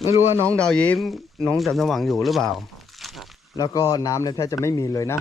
ไม่รู้ว่าน้องดาวยิ้ม น้องจันทร์สว่างอยู่หรือเปล่า แล้วก็น้ำเนี่ยแทบจะไม่มีเลยนะ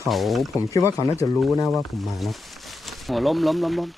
เขาผมคิดว่าเขาน่าจะรู้นะว่าผมมานะหัวล้มล้มล้มล้ม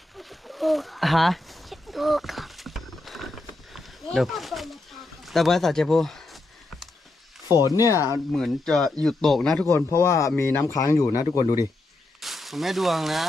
ดูฮะดูครับเดี๋ยวแต่บริษัทเจโปฝนเนี่ยเหมือนจะหยุดตกนะทุกคนเพราะว่ามีน้ำค้างอยู่นะทุกคนดูดิแม่ดวงนะ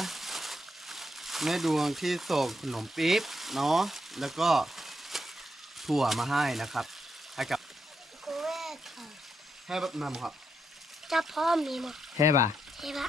แม่ดวงที่ส่งขนมปี๊บเนาะแล้วก็ถั่วมาให้นะครับ ให้กับกูแม่ค่ะให้แบบนำครับจะพ่อมีมั้งให้ป่ะใช่ปะ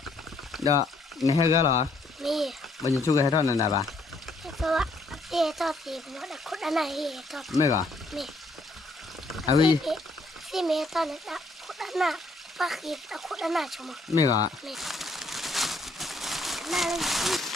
เดี๋ยวในให้ก็เหรอมีมันจะช่วยให้เท่านั้นนะป่ะเพราะว่าเอ๋ชอบสีผมว่าแต่คนอันไหนเอ๋ชอบไม่ก่อมีเอาสีวิเอ๋สีเมตอนนั้นอะคนอันน่ะป้าคีดอะคนอันน่ะชมอะไม่ก่อมีนั่นโอเ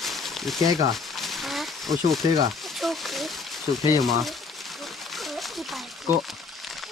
คก่อนฮะโอ้ชูโอเคก่อนชูคือชูโอเคอยู่มั้งเอออีไปก็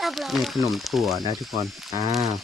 ดับเรานี่ขนมถั่วนะทุกคน อ้าว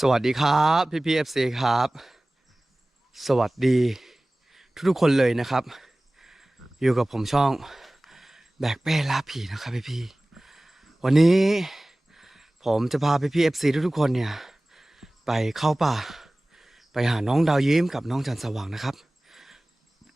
สวัสดีครับ พี่พีเอฟซีครับ สวัสดี ทุกๆคนเลยนะครับ อยู่กับผมช่องแบกเป้ล่าผีนะครับพี่พี่ๆวันนี้ผมจะพาพี่พีเอฟซีทุกๆคนเนี่ย ไปเข้าป่า ไปหาน้องดาวยิ้มกับน้องจันทร์สว่างนะครับ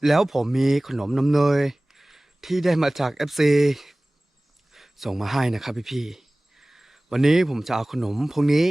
แล้วผมมีขนมนมเนย ที่ได้มาจาก FC ส่งมาให้นะครับพี่พี่วันนี้ผมจะเอาขนมพวกนี้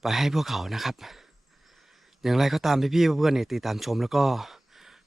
ไปให้พวกเขานะครับ อย่างไรก็ตามพี่พี่เพื่อนเนี่ยติดตามชมแล้วก็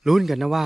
ลุ้นกันนะว่า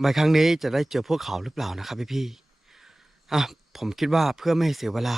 ใบครั้งนี้จะได้เจอพวกเขาหรือเปล่านะครับพี่พี่อะผมคิดว่าเพื่อไม่ให้เสียเวลา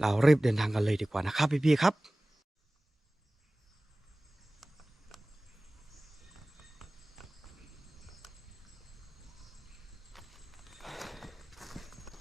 เรารีบเดินทางกันเลยดีกว่านะครับพี่พี่ครับ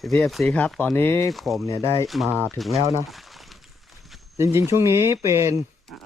พี่พีเอฟซีครับ ตอนนี้ผมเนี่ยได้มาถึงแล้วนะ จริงๆ ช่วงนี้เป็น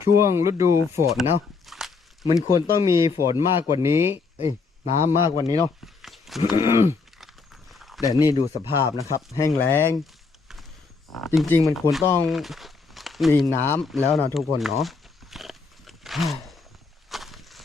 ช่วงฤดูฝนเนาะมันควรต้องมีฝนมากกว่านี้ เอ้ยน้ำมากกว่านี้เนาะแต่นี่ดูสภาพนะครับ แห้งแล้ง จริง ๆ มันควรต้องมีน้ำแล้วนะทุกคนเนาะ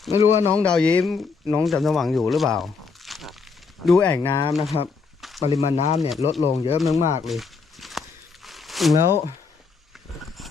ไม่รู้ว่าน้องดาวยิ้ม น้องจันทร์สว่างอยู่หรือเปล่า ดูแอ่งน้ำนะครับ ปริมาณน้ำเนี่ยลดลงเยอะมากๆเลย แล้ว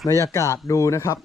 บรรยากาศดูนะครับ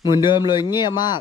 เหมือนเดิมเลยเงียบมาก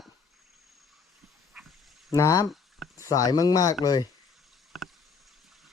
น้ำใสมากๆเลย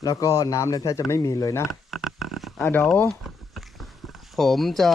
แล้วก็น้ำเนี่ยแทบจะไม่มีเลยนะอะเดี๋ยวผมจะ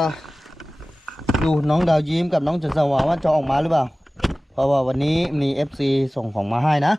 ดูน้องดาวยิ้มกับน้องจันทร์สว่างว่าจะออกมาหรือเปล่า เพราะว่าวันนี้มี FC ส่งของมาให้นะ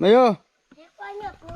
มาอยู่เด็กว่าเนี่ยกู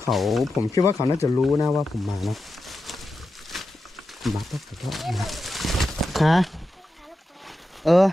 เขาผมคิดว่าเขาน่าจะรู้นะว่าผมมานะบัตรต้องขอโทษนะฮะเออ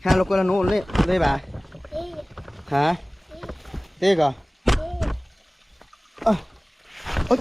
แค่ลูกกระนู้นเลยเลยบ่าเอ๊ะฮะเต้ก่อนอ๊ะเอ้ย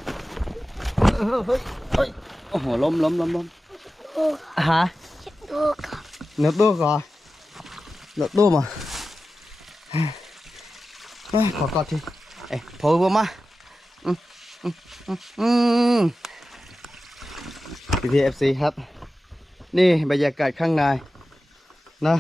เอ้ยเฮ้ยเฮ้ยโอ้โหล้มล้มล้มล้ม ดูฮะดูครับเนื้อตัวก่อนเนื้อตัวมาเฮ้ยขอกอดทีเอ้ยโผล่มาอืมอืมอืมอืมพีพีเอฟซีครับ นี่บรรยากาศข้างในนะ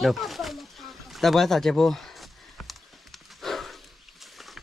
เดี๋ยวนี่ก็บนนะครับต่บริษัทเจโป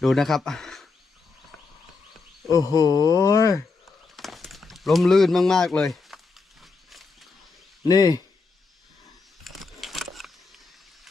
ดูนะครับ โอ้โห ลมลื่นมาก ๆ เลย นี่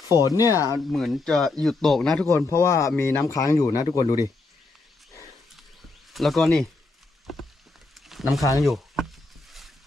ฝนเนี่ยเหมือนจะหยุดตกนะทุกคน เพราะว่ามีน้ำค้างอยู่นะทุกคนดูดิ แล้วก็นี่ น้ำค้างอยู่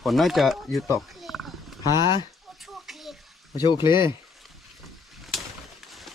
ฝนน่าจะหยุดตกฮะโอชูเคลียร์ก่อช่โอเค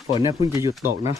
ฝนเนี่ยเพิ่งจะหยุดตกนะ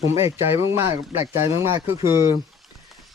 ผมเอกใจมาก ๆ แปลกใจมาก ๆ ก็คือ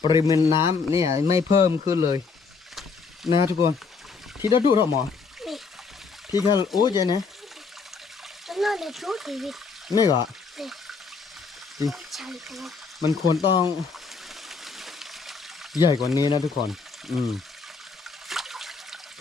ปริมาณน้ำเนี่ยไม่เพิ่มขึ้นเลย นะทุกคน ที่ได้ดูหรอหมอนี่ที่แค่โอ้เจเนี่ยแล้วน่าจะชุดชีวิตไม่เหรอนี่ใช่ตัวมันควรต้อง ใหญ่กว่านี้นะทุกคน อืม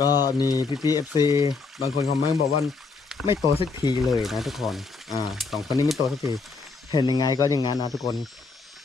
ก็มีพี่พีเอฟซีบางคนคอมเมนต์บอกว่าไม่โตสักทีเลยนะทุกคน อ่าสองคนนี้ไม่โตสักที เห็นยังไงก็อย่างนั้นนะทุกคน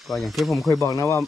ก็อย่างที่ผมเคยบอกนะว่า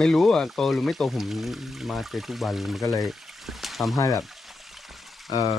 ไม่รู้อะโตหรือไม่โตผมมาเจอทุกวันมันก็เลยทำให้แบบ เออ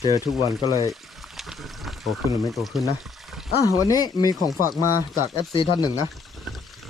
เจอทุกวันก็เลยโตขึ้นหรือไม่โตขึ้นนะอะวันนี้มีของฝากมาจาก FC ท่านหนึ่งนะ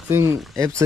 ซึ่ง FC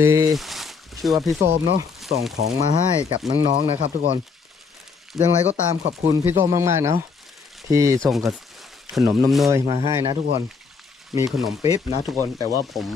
ชื่อว่าพี่โซมเนาะส่งของมาให้กับน้องๆนะครับ ทุกคนอย่างไรก็ตามขอบคุณพี่โซมมากๆนะที่ส่งกับขนมนมเนยมาให้นะทุกคน มีขนมปิ๊บนะทุกคนแต่ว่าผม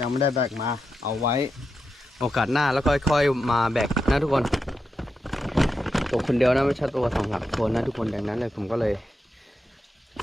ยังไม่ได้แบกมา เอาไว้ โอกาสหน้าแล้วค่อยๆมาแบกนะทุกคนตัวคนเดียวนะไม่ใช่ตัวสองหลักคนนะทุกคนดังนั้นเลยผมก็เลย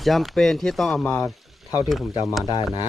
จำเป็นที่ต้องเอามาเท่าที่ผมจะมาได้นะ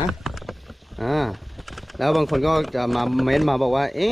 อ่าแล้วบางคนก็จะมาเม้นมาบอกว่า เอ๊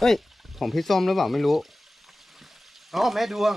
เฮ้ยของพี่ส้มหรือเปล่าไม่รู้อ๋อแม่ดวง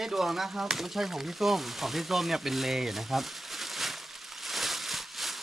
แม่ดวงนะครับไม่ใช่ของพี่ส้มของพี่ส้มเนี่ยเป็นเลนะครับ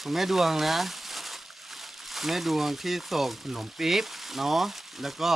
ของแม่ดวงนะ แม่ดวงที่ส่งขนมปี๊บเนาะแล้วก็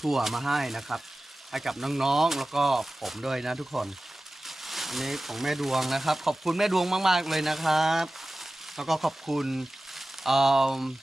ถั่วมาให้นะครับให้กับน้องๆแล้วก็ผมด้วยนะทุกคนอันนี้ของแม่ดวงนะครับ ขอบคุณแม่ดวงมากๆเลยนะครับ แล้วก็ขอบคุณ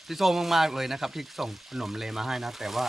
พี่โซมากๆเลยนะครับ ที่ส่งขนมเลมาให้นะ แต่ว่า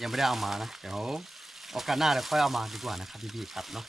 ยังไม่ได้เอามานะเดี๋ยว โอกาสหน้าเดี๋ยวค่อยเอามาดีกว่านะครับพี่ๆครับเนาะ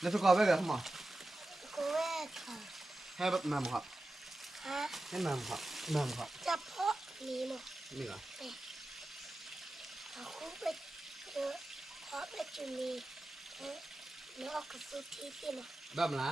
แล้วทุกคนไปกันหมอกูแว่ค่ะให้แบบนำครับฮะให้นำครับนำครับจะเพาะมีมั้งนี่เหรอเอาคุไปเออเพาะไปจะมีเออเนื้อออกกระสุนทีสิมั้งแบบนะ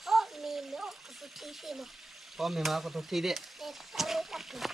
เพาะมีเนื้อออกกระสุนทีสิมั้งพ่อมีมาก็ทุกทีเด้ในอะไรกันเนี่ย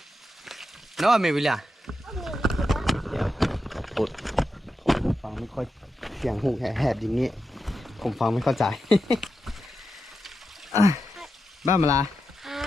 น้องมีวิลล่าเพาะมีวิธีบ้างเดี๋ยวปุดผมฟัง ไม่ค่อยเสียงหูแหบๆอย่างนี้ ผมฟังไม่เข้าใจอะบ้ามาละฮะ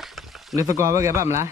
นึกสกอร์ว่าแกบ้ามาละ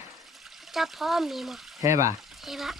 จะเพาะมีมั้งแฮ่ป่ะเห็นปะ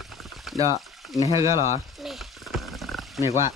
เดี๋ยวในแฮ่ก็เหรอมีเมกว่า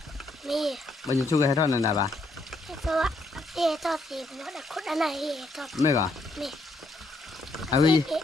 มีบันยูชูกับแฮ่ทอดนั่นได้ป่ะเห็นปะเอ๋ทอดสีผมว่าแต่คุณอันไหนเอ๋ทอดเมกว่ามีเอาวิสี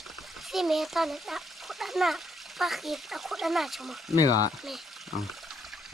สีเมทอดนะคุณอันน่ะปลาขีดแต่คุณอันน่ะชมเมกว่ามี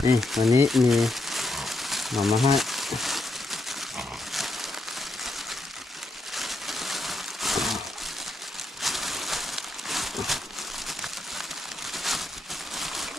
นี่วันนี้มีหน่อมาให้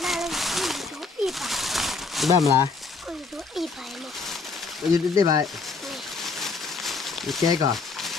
หน้าเลยกูอยู่ดูอีไปบ้ามาละกูอยู่ดูอีไปมั้งบันยูได้ไปนี่อีแกก่อน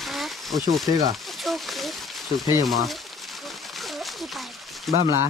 ฮะโอชูเคก่อนชูคลิปชูเคอยู่มั้งกูอีไปบ้ามาละ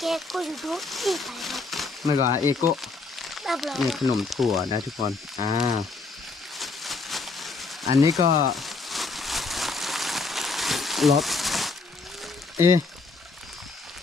แกกูอยู่ดูอีไป มั้งเมกว่าเอโกแบบเรานี่ขนมถั่วนะทุกคนอ่าอันนี้ก็รสเอะ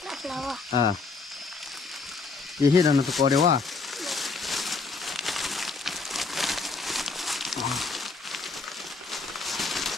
แบบเราอะอ่ายี่ห้อนั้นตะโกเดียวว่า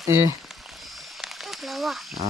เอะ แบบเราอะ อ่า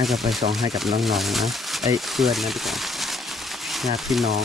นีมั้งบ้ามละจะเพาะเบจูนีมีนะเจต่อนะครับไม่เหรอนี่ไม่ว่านี่นั่นรอดอะพ่อเอาใครนี่ทีเออเดี๋ยวผมจะให้แล้วก็ให้กับไปส่งให้กับน้องๆนะไอ้ยเพื่อนนะดีกว่าญาติพี่น้อง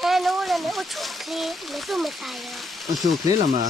แน่นู้นเลยเนี่ยโอ้ชุกคลีไม่สู้ไม่ตายเลยเอาชูคลิปเหรอมา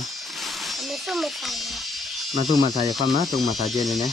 ไม่สู้ไม่ตายเลยมาตุ้มมาถ่ายความนะตุ้มมาถ่ายเจนเลยนะ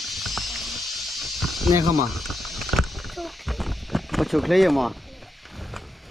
เนี่ยเข้ามาชุกเอาชูคลิปยังมา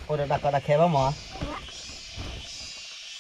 โอ้เดี๋ยวดักก็ดักแค่ป่ะหมอ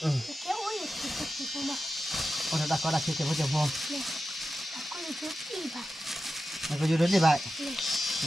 อืม เกี่ยวอุ้ยติดติดติดมาโอ้เดี๋ยว nó đã có đặt thiết kế với chồng không ตะกุยทุกที่ไป nó có dư đến đi vậy เนี่ย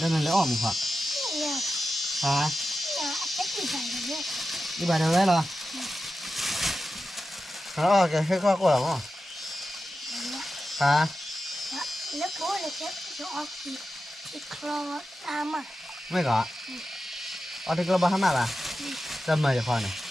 đây là lỡ ỏm hoặc เนี่ย hả เนี่ยจะที่ไปเนี่ย đi bài đâu đấy rồi nó cái cái khó của lắm không เนี่ย hả แล้วก็เลยแค่จะออกที่ที่คลอตามอะไม่ có ở đây có bao hăm à tâm mời cho con này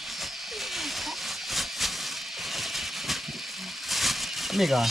ไม่ก่อน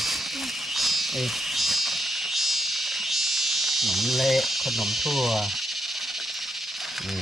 เอ้ยขนมเละขนมทั่วนี่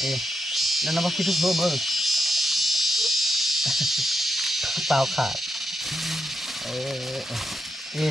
เอ้ยนั่นน้ำมันคิดทุกรูปมึงเปล่าขาด เออเออนี่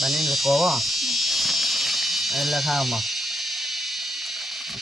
บ้านนี้เหลือโก้ป่ะเอ้ยแล้วข้าวมั้ง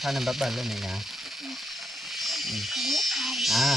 ข้าวน้ำบับบิ้ลเรื่นนะเขาเรียกไออ่า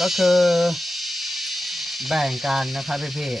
ก็คือแบ่งกันนะครับพี่พี่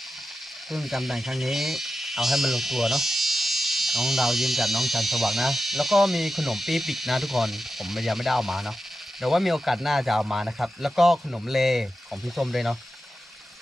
ๆซึ่งการแบ่งครั้งนี้ เอาให้มันลงตัวเนาะน้องดาวยืนกับน้องจันทร์สว่างนะ แล้วก็มีขนมปี๊บอีกนะทุกคนผมยังไม่ได้เอามาเนาะเดี๋ยวว่ามีโอกาสหน้าจะเอามานะครับ แล้วก็ขนมเลของพี่ส้มด้วยเนาะ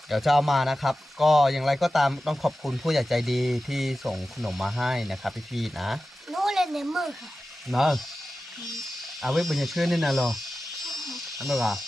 เดี๋ยวจะเอามานะครับ ก็อย่างไรก็ตามต้องขอบคุณผู้ใหญ่ใจดีที่ส่งขนมมาให้นะครับพี่พี่ๆนะโน่เลยในมือค่ะเนาะเอาไว้บนยาชื่อนี่นะเหรออันนั้นเหรอเรา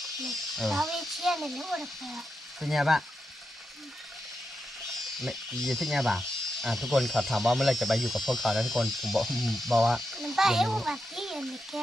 ไปเชียร์ในนู้นเลยเป็นไงบ้างไม่ยินที่ไงบ้างอ่าทุกคนขอถามว่าเมื่อไหรจะไปอยู่กับพวกเขานะทุกคนผมบอกบอกว่าน้ำตาเอ้อุบัติเหตุเนี่ยแก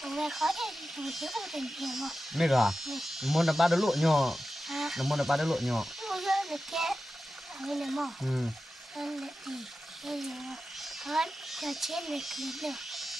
ตรงนี้เขาเอ็นดูที่อุบัติเหตุว่าไม่เหรอมนต์บ้าดลุญอฮะน้ำมนต์บ้าดลุญอดูเยอะเลยแกเอาไว้ในหม้ออืมนั่นแหละดีเชียร์เนี่ยเขาจะเชียร์ในคลิปเนี่ย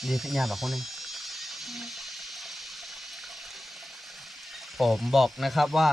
ดีที่ไงบ้างคนนึง ผมบอกนะครับว่า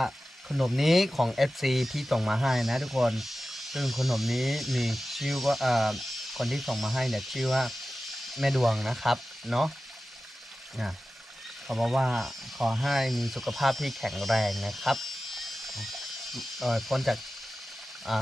ขนมนี้ของ FC ที่ส่งมาให้นะทุกคน ซึ่งขนมนี้มีชื่อว่าเอ่อคนที่ส่งมาให้เนี่ยชื่อว่าแม่ดวงนะครับเนาะนะเขาบอกว่าขอให้มีสุขภาพที่แข็งแรงนะครับเออพ้นจาก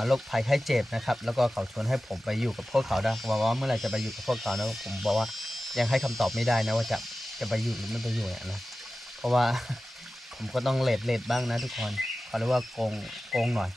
โรคภัยไข้เจ็บนะครับ แล้วก็เขาชวนให้ผมไปอยู่กับพวกเขาได้บอกว่าเมื่อไหร่จะไปอยู่กับพวกเขานะผมบอกว่ายังให้คำตอบไม่ได้นะว่าจะจะไปอยู่หรือไม่ไปอยู่เนี่ยนะเพราะว่า ผมก็ต้องเลดเลดบ้างนะทุกคนเขาเรียกว่าโกงโกงหน่อย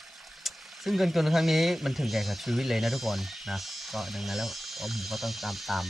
ซึ่งเกินเกินครั้งนี้มันถึงแก่กับชีวิตเลยนะทุกคนนะก็ดังนั้นแล้วผมก็ต้องตามตาม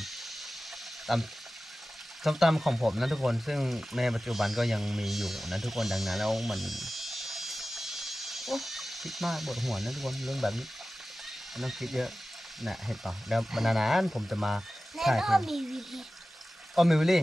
ตามตามตามของผมนะทุกคนซึ่งในปัจจุบันก็ยังมีอยู่นะทุกคนดังนั้นแล้วมันโอ้คิดมากปวดหัวนะทุกคนเรื่องแบบนี้ไม่ต้องคิดเยอะนะเห็นต่อแล้วบรรนานๆผมจะมาแน่ถ่ายนเพอลนงมีวิธีอ๋อมิวลี่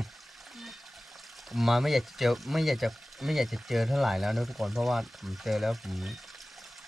ผมมาไม่อยากจะเจอไม่อยากจะ ไม่อยากจะเจอเท่าไหร่แล้วนะทุกคนเพราะว่าผมเจอแล้วผม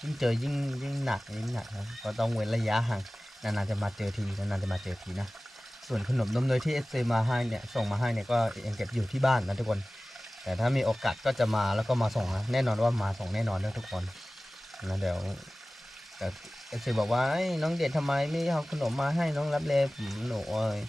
ยิ่งเจอยิ่งยิ่งหนักยิ่งหนักนะก็ต้องเว้นระยะห่างนานๆจะมาเจอทีนานๆจะมาเจอทีนะส่วนขนมนมเนยที่เอสซีมาให้เนี่ยส่งมาให้เนี่ยก็ยังเก็บอยู่ที่บ้านนะทุกคน แต่ถ้ามีโอกาสก็จะมาแล้วก็มาส่งนะแน่นอนว่ามาส่งแน่นอนนะทุกคนนะเดี๋ยวแต่เอสซีบอกว่าน้องเด็ดทำไมไม่เอาขนมมาให้น้องรับเลยผมหนูเอ้ย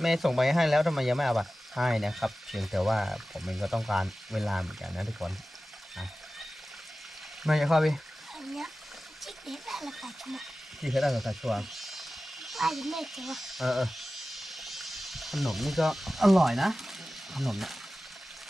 แม่ส่งไปให้แล้วทำไมยังไม่เอาบัตร ให้นะครับเพียงแต่ว่าผมเองก็ต้องการเวลาเหมือนกันนะทุกคนนะไม่จะเข้าไปอันเนี้ยชิคเด็ดได้ละค่ะชั่วโมงที่เขาได้กับตาชัวไอ้แม่เจ้าเออเออขนมนี่ก็อร่อยนะ ขนมเนี่ย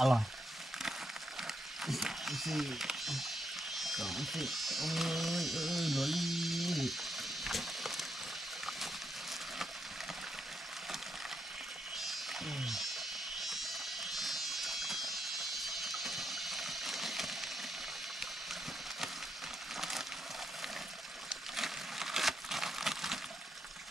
อร่อยสี่สองสี่โอ้ยเอ้ยลอ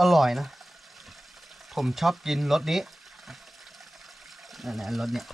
อร่อยนะ ผมชอบกินรสนี้นั่นแหละรสเนี่ย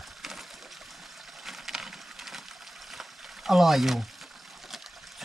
อร่อยอยู่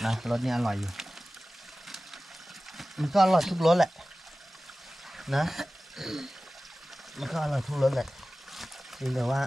นะรสเนี่ยอร่อยอยู่ มันก็อร่อยทุกรสแหละ นะ มันก็อร่อยทุกรสแหละเพียงแต่ว่า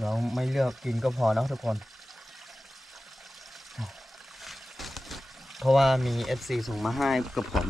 เราไม่เลือกกินก็พอนะทุกคน เพ ราะว่ามี FC ส่งมาให้กับผม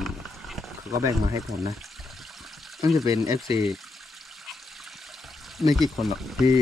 เขาก็แบ่งมาให้ผมนะน่าจะเป็น FC ไม่กี่คนหรอกที่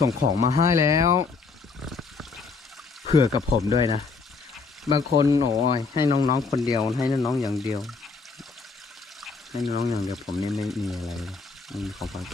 ส่งของมาให้แล้วเผื่อกับผมด้วยนะ บางคนโอ้ยให้น้องๆคนเดียวให้น้องๆอย่างเดียว ให้น้องอย่างเดียวผมนี่ไม่มีอะไรเลยไม่มีของฝาก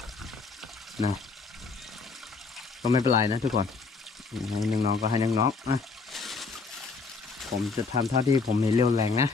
นะก็ไม่เป็นไรนะทุกคนให้น้องๆก็ให้น้องๆอะ ผมจะทำเท่าที่ผมมีเรี่ยวแรงนะ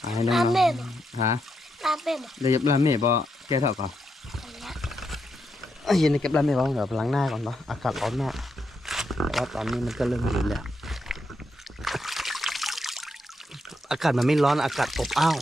เอาให้น้องลาเม่บ่ ๆฮะลาเป็นเดี๋ยวลาเม่บอแก้เถอะก่อนอะไรนะเอ้ยเย็นเก็บลาเม่บอเดี๋ยวไปล้างหน้าก่อนเนาะอากาศร้อนมากแต่ว่าตอนนี้มันก็เริ่มเย็นแล้วอากาศมันไม่ร้อนอากาศอบอ้าว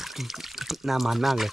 หน้ามันมากเลย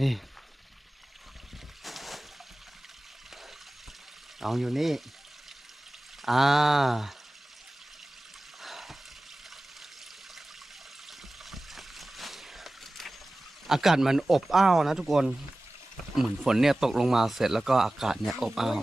นี่เอาอยู่นี่ อ่า อากาศมันอบอ้าวนะทุกคน เหมือนฝนเนี่ยตกลงมาเสร็จแล้วก็อากาศเนี่ยอบอ้าว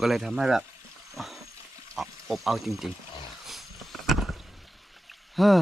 ก็เลยทำให้แบบอบเอาวจริงๆ เฮ้อ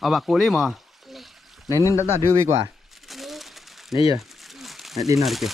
เอาบักกูรี่มอในนี้ดัดดูดีกว่า นี่เยอะนี่ดินหน่อยดิ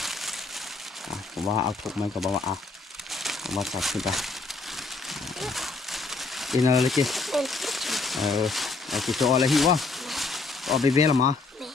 อ่ผมว่าเอาถูกมันก็บอกว่าเอาผมว่าสับขึ้นไปดินอะไรกิเป็นเออไอ้กิโซอะไรหิวะ เอาไปเบี้ยละมั้งนี่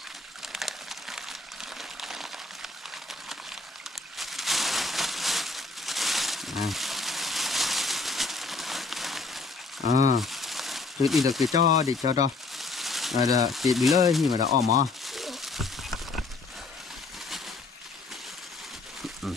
อ่าอ่าคือ đi được cái cho để cho đó là là thì bị lơi thì mà đã ỏm à Ừ.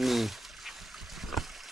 นี่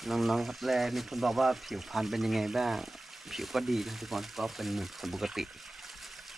น้องๆครับแลมีคนบอกว่าผิวพรรณเป็นยังไงบ้าง ผิวก็ดีนะทุกคนก็เป็นเหมือนคนปกติ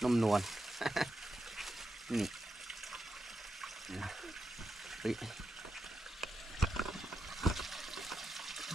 นุ่มนวลนี่นะเฮ้ย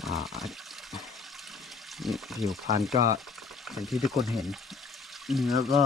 อ่านี่ผิวพรรณก็อย่างที่ทุกคนเห็น เนื้อก็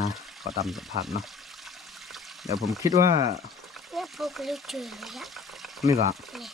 นะก็ตามสัมผัสเนาะเดี๋ยวผมคิดว่าเนี่ยพวกลูกจุยเลยอะไม่หรอกนี่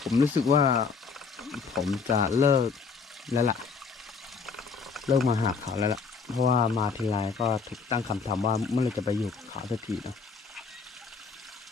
ผมรู้สึกว่า ผมจะเลิกแล้วล่ะ เลิกมาหาเขาแล้วล่ะ เพราะว่ามาทีไรก็ถูกตั้งคำถามว่าเมื่อไรจะไปอยู่เขาสักทีนะ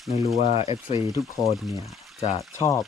ไม่รู้ว่า FC ทุกคนเนี่ยจะชอบ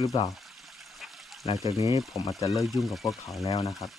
หรือเปล่า หลังจากนี้ผมอาจจะเลิกยุ่งกับพวกเขาแล้วนะครับ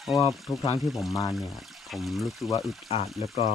เพราะว่าทุกครั้งที่ผมมาเนี่ย ผมรู้สึกว่าอึดอัดแล้วก็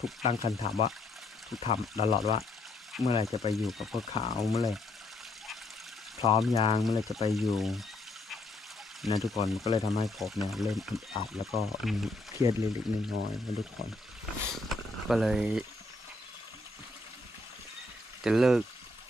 ทุกตั้งคำถามว่าทุกทำตลอดว่า เมื่อไรจะไปอยู่กับพวกเขาเมื่อไร พร้อมยังเมื่อไรจะไปอยู่นะทุกคนก็เลยทำให้ผมเนี่ยเริ่มอึดอัดแล้วก็เครียดเล็กๆน้อยๆนะทุกคน ก็เลย จะเลิก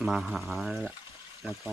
มาหาแล้วแล้วก็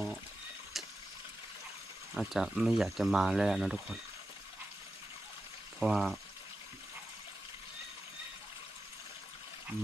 อาจจะไม่อยากจะมาแล้วนะทุกคน เพราะว่า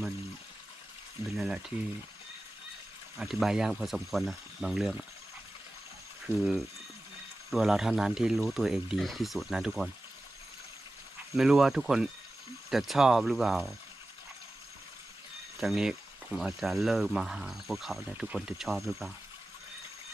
มันเป็นอะไรที่อธิบายยากพอสมควรนะบางเรื่อง คือตัวเราเท่านั้นที่รู้ตัวเองดีที่สุดนะทุกคน ไม่รู้ว่าทุกคนจะชอบหรือเปล่า จากนี้ผมอาจจะเลิกมาหาพวกเขาเนี่ยทุกคนจะชอบหรือเปล่า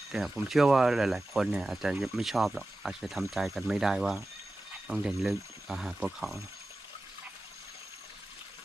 แต่ผมเชื่อว่าหลาย ๆ คนเนี่ย อาจจะไม่ชอบหรอก อาจจะทำใจกันไม่ได้ว่า ต้องเด่นเลิกมาหาพวกเขา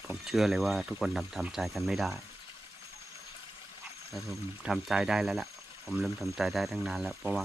ผมเชื่อเลยว่าทุกคนทำทำใจกันไม่ได้แต่ผมทำใจได้แล้วล่ะ ผมเริ่มทำใจได้ตั้งนานแล้ว เพราะว่า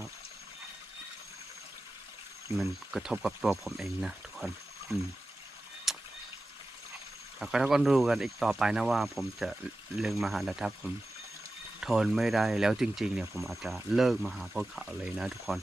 มันกระทบกับตัวผมเองนะทุกคน อืมแล้วก็ทุกคนดูกันอีกต่อไปนะว่า ผมจะเลิกมาหาแต่ถ้าผมทนไม่ได้แล้วจริง ๆ เนี่ย ผมอาจจะเลิกมาหาพวกเขาเลยนะทุกคน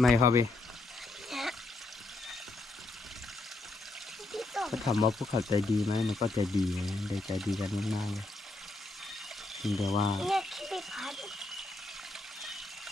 ไม่ครับพี่ นะที่ต้อง ก็ถามว่าพวกเขาใจดีไหมมันก็ใจดีนะได้ใจดีกันมากๆเลยเพียงแต่ว่าเนี่ยคิดไปพาดุ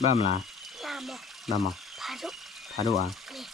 บ้ามละหน้าหมอกบ้ามอะพาดุพาดูอะนี่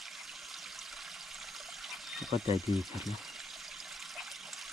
แล้วก็ใจดีครับนะ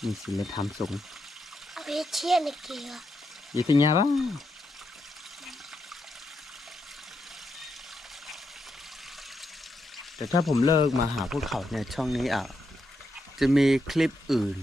มีศีลธรรมสูงเอาไปเชี่ยในเกลืออยี่ที่ไงบ้างแต่ถ้าผมเลิกมาหาพวกเขาเนี่ยช่องนี้อะ จะมีคลิปอื่น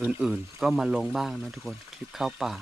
อื่นๆ ก็มาลงบ้างนะทุกคนคลิปเข้าป่า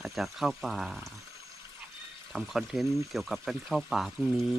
อาจจะเข้าป่าทำคอนเทนต์เกี่ยวกับการเข้าป่าพรุ่งนี้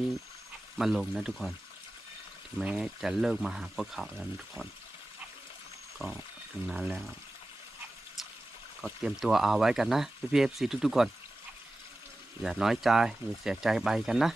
มาลงนะทุกคนถึงแม้จะเลิกมาหาพวกเขาแล้วนะทุกคน ก็ถึงนั้นแล้ว ก็เตรียมตัวเอาไว้กันนะพี่พีเอฟซีทุกๆคน อย่าน้อยใจอย่าเสียใจไปกันนะ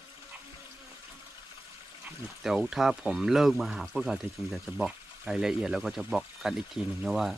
เดี๋ยวถ้าผมเลิกมาหาพวกเขาจริงๆจะจะบอกรายละเอียดแล้วก็จะบอกกันอีกทีหนึ่งนะว่า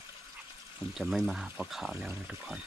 ผมจะไม่มาหาพวกเขาแล้วนะทุกคน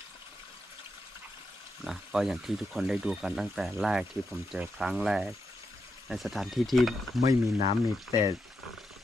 นะก็อย่างที่ทุกคนได้ดูกันตั้งแต่แรกที่ผมเจอครั้งแรก ในสถานที่ที่ไม่มีน้ำมีแต่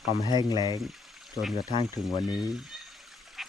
ความแห้งแล้งจนกระทั่งถึงวันนี้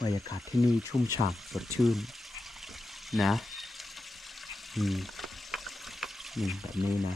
บรรยากาศที่นี่ชุ่มฉ่ำสดชื่น นะ อืมอืมแบบนี้นะ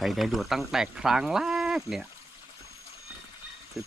ใครได้ดูตั้งแต่ครั้งแรกเนี่ย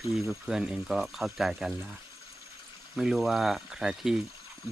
พี่ๆเพื่อนๆเองก็เข้าใจกันละไม่รู้ว่าใครที่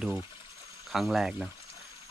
ดูครั้งแรกเนาะ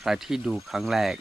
ใครที่ดูครั้งแรก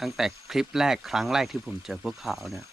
ตั้งแต่คลิปแรกครั้งแรกที่ผมเจอพวกเขาเนี่ย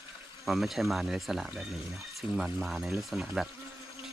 มันไม่ใช่มาในลักษณะแบบนี้นะซึ่งมันมาในลักษณะแบบ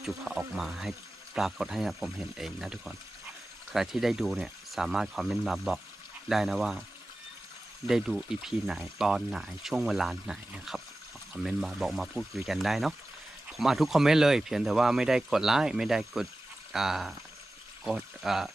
จู่ๆเขาออกมาให้ปรากฏให้ผมเห็นเองนะทุกคน ใครที่ได้ดูเนี่ยสามารถคอมเมนต์มาบอกได้นะว่า ได้ดูอีพีไหนตอนไหนช่วงเวลาไหนนะครับคอมเมนต์มาบอกมาพูดคุยกันได้เนาะผมอ่านทุกคอมเมนต์เลย เพียงแต่ว่าไม่ได้กดไลค์ไม่ได้กดอ่ากดอ่า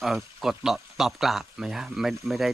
เอ่อกดตอบตอบกลับไหมฮะไม่ไม่ได้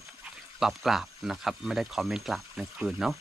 ตอบกลับนะครับ ไม่ได้คอมเมนต์กลับในคืนเนาะ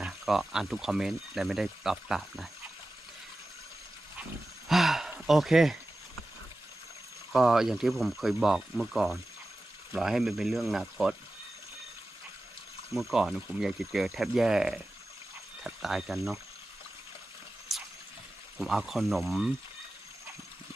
นะก็อ่านทุกคอมเมนต์แต่ไม่ได้ตอบกลับนะโอเค ก็อย่างที่ผมเคยบอกเมื่อก่อน รอให้มันเป็นเรื่องอนาคต เมื่อก่อนผมอยากจะเจอแทบแย่ แทบตายกันเนาะ ผมเอาขนม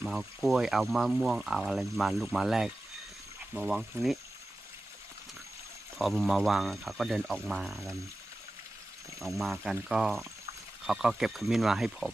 มาเอากล้วย เอามะม่วง เอาอะไรมาลูกมาแรก มาวางตรงนี้ พอผมมาวางเขาก็เดินออกมากัน ออกมากันก็ เขาก็เก็บขมิ้นมาให้ผม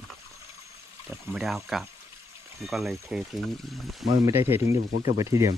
แต่ผมไม่ได้เอากลับ ผมก็เลยเททิ้งไม่ไม่ได้เททิ้งเดี๋ยวผมก็เก็บไว้ที่เดิม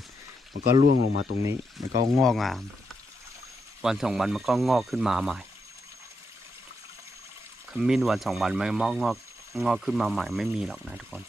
มันก็ร่วงลงมาตรงนี้ มันก็งอกงาม วันสองวันมันก็งอกขึ้นมาใหม่ขมิ้นวันสองวันมันงอกงอกงอกขึ้นมาใหม่ไม่มีหรอกนะทุกคน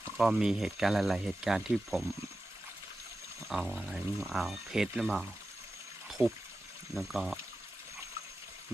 แล้วก็มีเหตุการณ์หลาย ๆ เหตุการณ์ที่ผม เอาอะไรเอาเพชรหรือมาทุบแล้วก็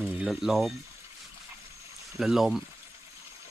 มีรถล้มรถล้ม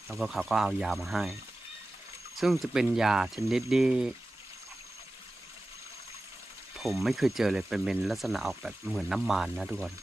แล้วก็เขาก็เอายามาให้ ซึ่งจะเป็นยาชนิดที่ ผมไม่เคยเจอเลยเป็นเป็นลักษณะออกแบบเหมือนน้ำมันนะทุกคน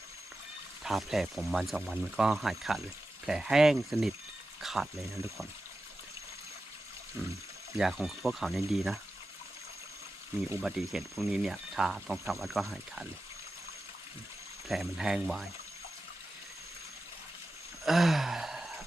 ทาแผลผมวันสองวันมันก็หายขาดเลย แผลแห้งสนิทขาดเลยนะทุกคนยาของพวกเขาเนี่ยดีนะ มีอุบัติเหตุพวกนี้เนี่ยทาต้องสามวันก็หายขาดเลย แผลมันแห้งไว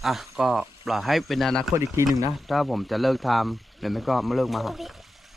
อะก็ปล่อยให้เป็นอนาคตอีกทีหนึ่งนะ ถ้าผมจะเลิกทำหรือไม่ก็มาเลิกมา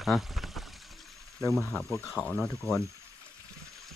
หา เริ่มมาหาพวกเขาเนาะทุกคน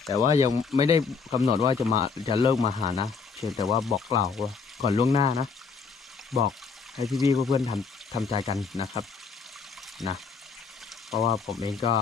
แต่ว่ายังไม่ได้กำหนดว่าจะมาจะเลิกมาหานะเพียงแต่ว่าบอกกล่าวก่อนล่วงหน้านะ บอกให้พี่ๆเพื่อนๆทำทำใจกันนะครับนะเพราะว่าผมเองก็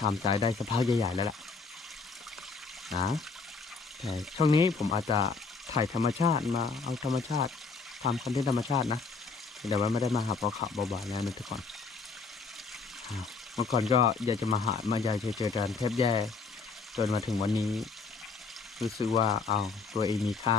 ทำใจได้สักพักใหญ่ๆแล้วล่ะนะแต่ช่วงนี้ผมอาจจะถ่ายธรรมชาติมาเอาธรรมชาติทำคอนเทนต์ธรรมชาตินะแต่ว่าไม่ได้มาหาพวกเขาบ่อยๆแล้วนะทุกคน เมื่อก่อนก็อยากจะมาหามาอยากจะเจอกันแทบแย่ จนมาถึงวันนี้ รู้สึกว่าเอาตัวเองมีค่า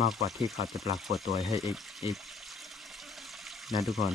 มากกว่าที่เขาจะปรากฏตัวให้อีกอีกนะทุกคน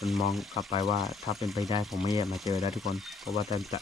มันมองกลับไปว่าถ้าเป็นไปได้ผมไม่อยากมาเจอแล้วทุกคน เพราะว่าแต่จะ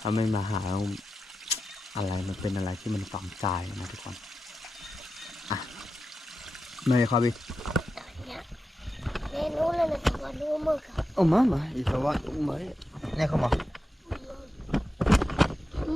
ถ้าไม่มาหาอะไรมันเป็นอะไรที่มันฝังใจนะทุกคนอะไม่ครับพี่ Nih, nula na sa lumag. โอ้มามาอีสวัสดิ์ไม่เนี่ยเขามา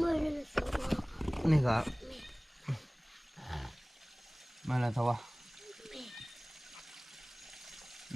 Mura na sa lumag. นี่ครับมาแล้วทว่า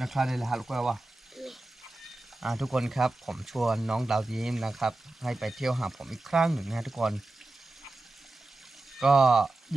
นะครับเลยละฮัลก็ว่าอ่าทุกคนครับผมชวนน้องดาวยิ้มนะครับ ให้ไปเที่ยวหาผมอีกครั้งหนึ่งนะทุกคน ก็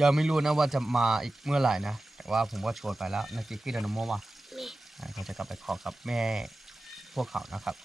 ยังไม่รู้นะว่าจะมาอีกเมื่อไหร่นะ แต่ว่าผมก็ชวนไปแล้วนากิกิดานโมว่า Nih, อ่า เขาจะกลับไปขอกับแม่พวกเขานะครับ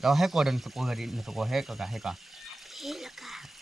แล้วให้โกดันสกุลดินสกุลให้ก็ให้ก่อน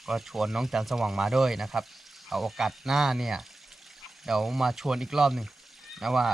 ก็ชวนน้องจันสว่างมาด้วยนะครับเอาโอกาสหน้าเนี่ย เดี๋ยวมาชวนอีกรอบหนึ่งนะว่า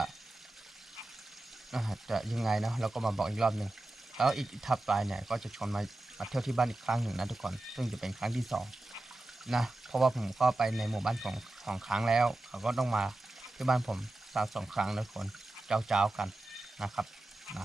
จะยังไงนะเราก็มาบอกอีกรอบหนึ่งแล้วอีกถัดไปเนี่ยก็จะชวนมามาเที่ยวที่บ้านอีกครั้งหนึ่งนะทุกคน ซึ่งจะเป็นครั้งที่สองนะเพราะว่าผมก็ไปในหมู่บ้านของของครั้งแล้ว เขาก็ต้องมาที่บ้านผมสาวสองครั้งแล้วทุกคนเจ้าๆกัน นะครับนะ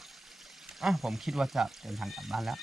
อะผมคิดว่าจะเดินทางกลับบ้านแล้ว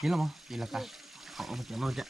กินแล้วมั้งกินแล้วกันขอเอามาเจอมาเจอ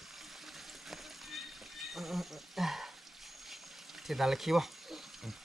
ที่ดาลคิวอะ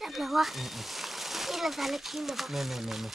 Ablawa. Ila sana kima ba? นี่นี่นี่นี่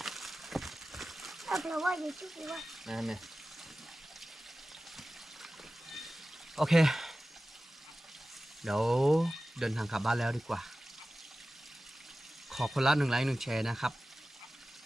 Ablawa YouTube ni wa. นั่นนี่โอเค เดี๋ยวเดินทางกลับบ้านแล้วดีกว่า ขอคนละหนึ่งไลค์หนึ่งแชร์นะครับ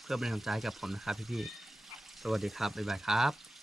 เพื่อเป็นกำลังใจกับผมนะครับพี่ๆสวัสดีครับบ๊ายบายครับ